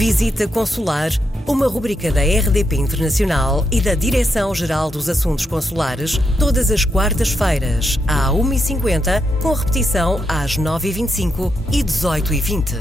Visita Consular, uma rubrica da RDP Internacional e da Direção-Geral dos Assuntos Consulares, todas as quartas-feiras, à 1h50, com repetição às 9h25 e 18h20.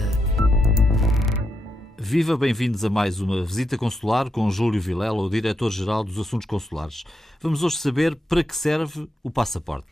Viva, bem-vindos a mais uma visita consular com Júlio Vilela, o Diretor-Geral dos Assuntos Consulares. Vamos hoje saber para que serve o passaporte.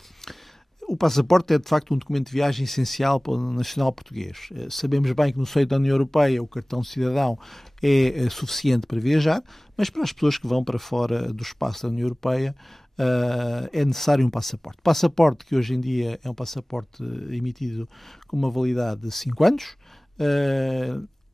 O passaporte é, de facto, um documento de viagem essencial para o nacional português. Eh, sabemos bem que no seio da União Europeia o cartão cidadão é, é suficiente para viajar, mas para as pessoas que vão para fora do espaço da União Europeia uh, é necessário um passaporte. Passaporte que hoje em dia é um passaporte emitido com uma validade de 5 anos.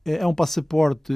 É um passaporte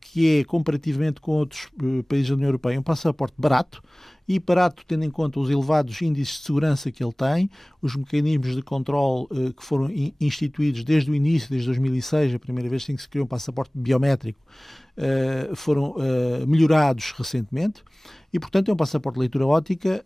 que é, comparativamente com outros países da União Europeia, um passaporte barato e barato tendo em conta os elevados índices de segurança que ele tem, os mecanismos de controle uh, que foram instituídos desde o início, desde 2006, a primeira vez que se criou um passaporte biométrico, uh, foram uh, melhorados recentemente e, portanto, é um passaporte de leitura ótica,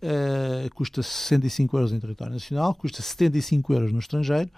custa 65 euros em território nacional, custa 75 euros no estrangeiro,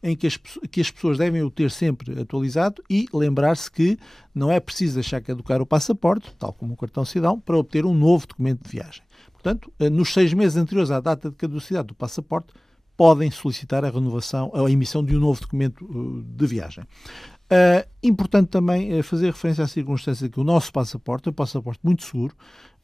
em que as, que as pessoas devem o ter sempre atualizado e lembrar-se que não é preciso deixar caducar o passaporte, tal como o cartão cidadão, para obter um novo documento de viagem. Portanto, eh, nos seis meses anteriores à data de caducidade do passaporte, podem solicitar a renovação, a emissão de um novo documento eh, de viagem. Uh, importante também fazer referência à circunstância que o nosso passaporte é um passaporte muito seguro.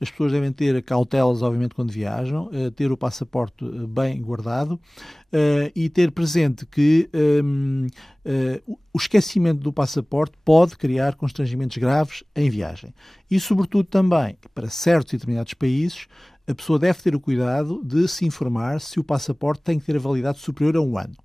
As pessoas devem ter cautelas, obviamente, quando viajam, uh, ter o passaporte bem guardado e ter presente que um, o esquecimento do passaporte pode criar constrangimentos graves em viagem. E, sobretudo, também, para certos e determinados países, a pessoa deve ter o cuidado de se informar se o passaporte tem que ter a validade superior a um ano.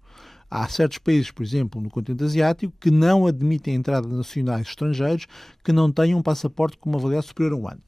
Há certos países, por exemplo, no continente asiático, que não admitem a entrada de nacionais estrangeiros que não tenham um passaporte com uma validade superior a um ano.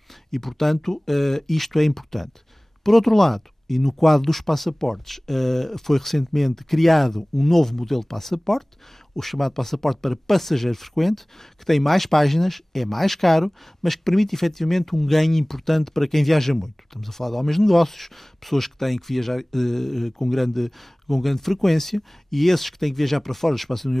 E, portanto, uh, isto é importante. Por outro lado, e no quadro dos passaportes, uh, foi recentemente criado um novo modelo de passaporte, o chamado passaporte para passageiro frequente, que tem mais páginas, é mais caro, mas que permite efetivamente um ganho importante para quem viaja muito. Estamos a falar de homens de negócios, pessoas que têm que viajar uh, com, grande, com grande frequência, e esses que têm que viajar para fora do espaço da União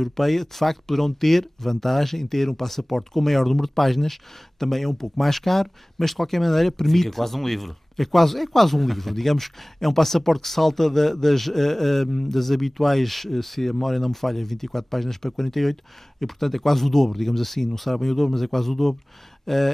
Europeia, de facto, poderão ter vantagem em ter um passaporte com maior número de páginas, também é um pouco mais caro, mas de qualquer maneira permite. Fica quase um livro. É quase, é quase um livro, digamos. É um passaporte que salta da, das, uh, uh, das habituais, se a memória não me falha, 24 páginas para 48, e portanto é quase o dobro, digamos assim. Não sabe bem o dobro, mas é quase o dobro.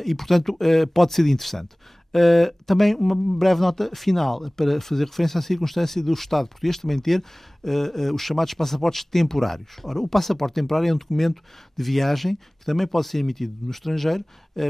e portanto pode ser interessante. Uh, também uma breve nota final para fazer referência à circunstância do Estado português também ter uh, uh, os chamados passaportes temporários. Ora, o passaporte temporário é um documento de viagem que também pode ser emitido no estrangeiro,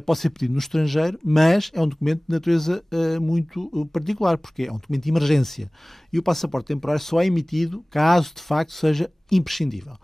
pode ser pedido no estrangeiro, mas é um documento de natureza muito particular, porque é um documento de emergência. E o passaporte temporário só é emitido caso de facto seja imprescindível.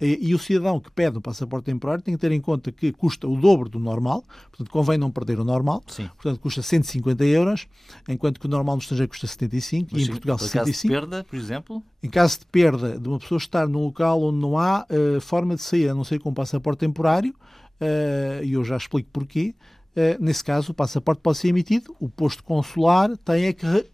E, o cidadão que pede um passaporte temporário tem que ter em conta que custa o dobro do normal, portanto convém não perder o normal, Sim. portanto custa 150 euros, enquanto que o normal no estrangeiro custa 75 Mas, e em Portugal 65. Em caso de perda, por exemplo? Em caso de perda de uma pessoa estar num local onde não há uh, forma de sair, a não ser com um passaporte temporário, uh, e eu já explico porquê, uh, nesse caso o passaporte pode ser emitido, o posto consular tem é que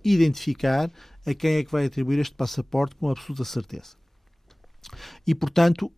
identificar a quem é que vai atribuir este passaporte com absoluta certeza. E, portanto,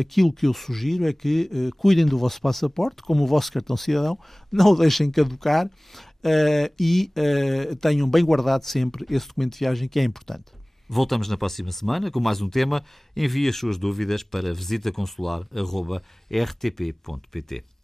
aquilo que eu sugiro é que uh, cuidem do vosso passaporte, como o vosso cartão cidadão, não o deixem caducar uh, e tenham bem guardado sempre esse documento de viagem que é importante. Voltamos na próxima semana com mais um tema. Envie as suas dúvidas para visitaconsular.rtp.pt.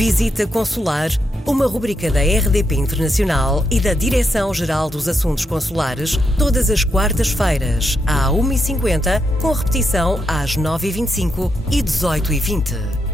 Visita Consular, uma rubrica da RDP Internacional e da Direção-Geral dos Assuntos Consulares, todas as quartas-feiras, à 1h50, com repetição às 9h25 e 18h20.